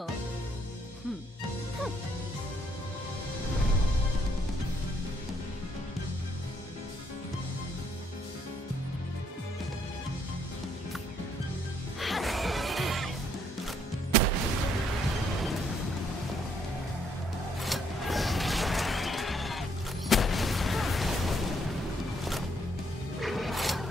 Oh.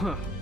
哼。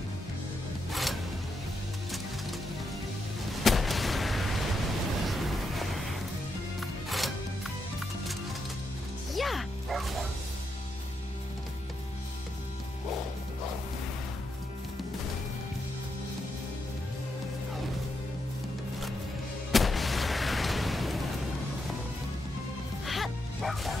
Fuck.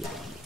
Yeah.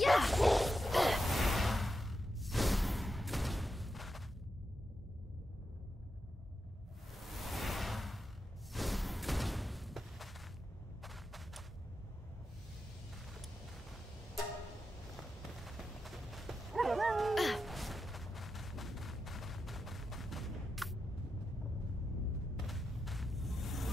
Yeah!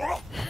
Oh!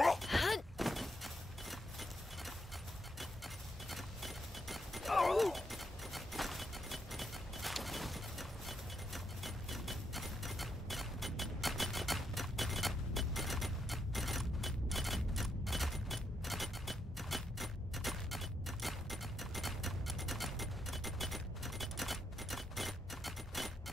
Whoa.